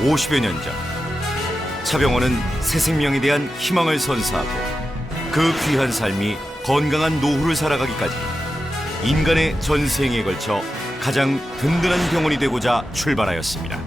50여 년 전 차병원은 새 생명에 대한 희망을 선사하고 그 귀한 삶이 건강한 노후를 살아가기까지 인간의 전생에 걸쳐 가장 든든한 병원이 되고자 출발하였습니다.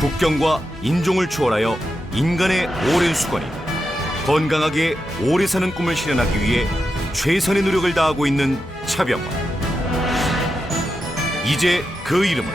국경과 인종을 초월하여 인간의 오랜 수건이 건강하게 오래 사는 꿈을 실현하기 위해 최선의 노력을 다하고 있는 차병원. 이제 그 이름은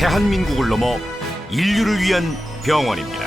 대한민국을 넘어 인류를 위한 병원입니다.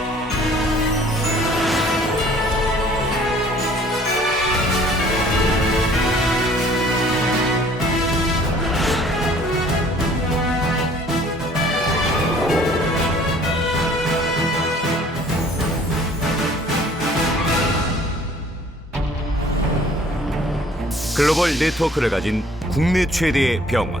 글로벌 네트워크를 가진 국내 최대의 병원.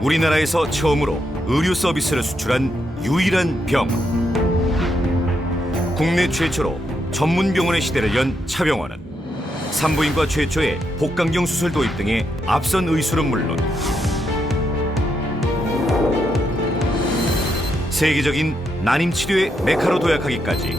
우리나라에서 처음으로 의료 서비스를 수출한 유일한 병원. 국내 최초로 전문 병원의 시대를 연 차병원은 산부인과 최초의 복강경 수술 도입 등의 앞선 의술은 물론 세계적인 난임 치료의 메카로 도약하기까지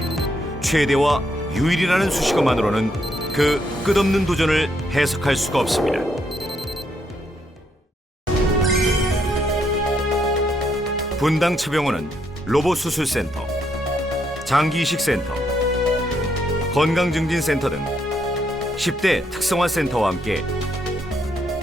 최대와 유일이라는 수식어만으로는 그 끝없는 도전을 해석할 수가 없습니다. 분당 차병원은 로봇 수술센터, 장기 이식 센터, 건강 증진 센터 등 10대 특성화 센터와 함께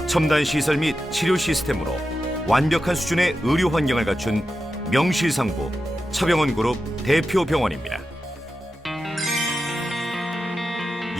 첨단 시설 및 치료 시스템으로 완벽한 수준의 의료 환경을 갖춘 명실상부 차병원 그룹 대표 병원입니다.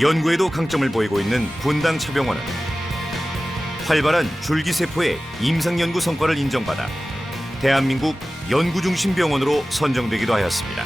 연구에도 강점을 보이고 있는 분당 차병원은 활발한 줄기세포의 임상 연구 성과를 인정받아 대한민국 연구중심 병원으로 선정되기도 하였습니다.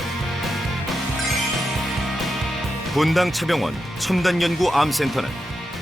분당 차병원 첨단 연구 암센터는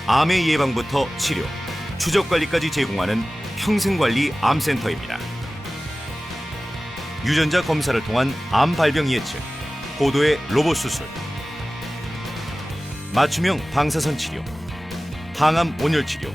암의 예방부터 치료, 추적 관리까지 제공하는 평생관리 암센터입니다. 유전자 검사를 통한 암 발병 예측, 고도의 로봇 수술, 맞춤형 방사선 치료, 항암 온열 치료,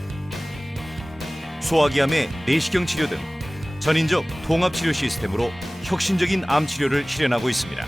소화기암의 내시경 치료 등 전인적 통합 치료 시스템으로 혁신적인 암 치료를 실현하고 있습니다.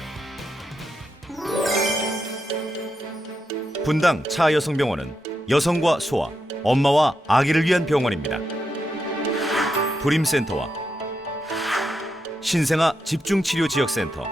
분당 차여성병원은 여성과 소아, 엄마와 아기를 위한 병원입니다. 불임센터와 신생아 집중치료 지역센터,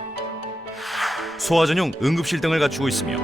소아 전용 응급실 등을 갖추고 있으며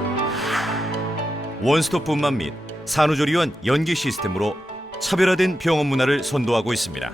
원스톱 분만 및 산후조리원 연계 시스템으로 차별화된 병원 문화를 선도하고 있습니다.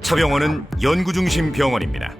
차병원은 연구 중심 병원입니다.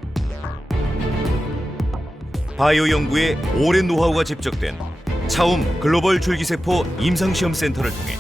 바이오 연구에 오랜 노하우가 집적된 차움 글로벌 줄기세포 임상시험 센터를 통해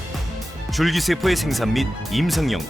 줄기세포의 생산 및 임상 연구,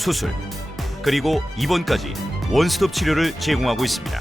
수술, 그리고 입원까지 원스톱 치료를 제공하고 있습니다.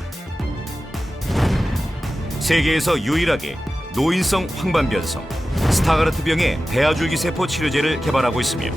세계에서 유일하게 노인성 황반변성 스타가르트 병의 배아줄기 세포 치료제를 개발하고 있으며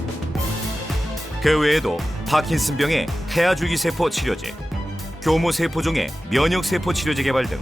그 외에도 파킨슨 병의 태아줄기 세포 치료제, 교모 세포종의 면역 세포 치료제 개발 등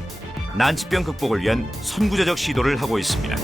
난치병 극복을 위한 선구자적 시도를 하고 있습니다.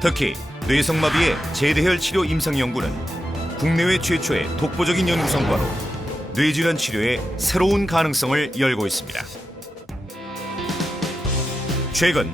특히 뇌성마비의 제대혈 치료 임상 연구는 국내외 최초의 독보적인 연구 성과로 뇌질환 치료의 새로운 가능성을 열고 있습니다. 최근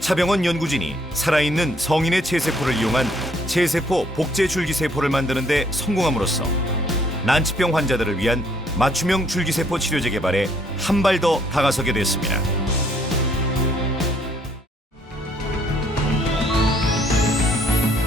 차병원 연구진이 살아있는 성인의 체세포를 이용한 체세포 복제 줄기세포를 만드는 데 성공함으로써 난치병 환자들을 위한 맞춤형 줄기세포 치료제 개발에 한 발 더 다가서게 됐습니다.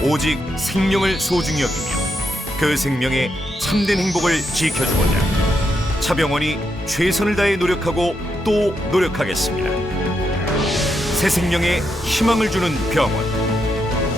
오직 생명을 소중히 여기며 그 생명의 참된 행복을 지켜주고자 차병원이 최선을 다해 노력하고 또 노력하겠습니다. 새 생명에 희망을 주는 병원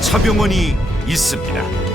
차병원이 있습니다.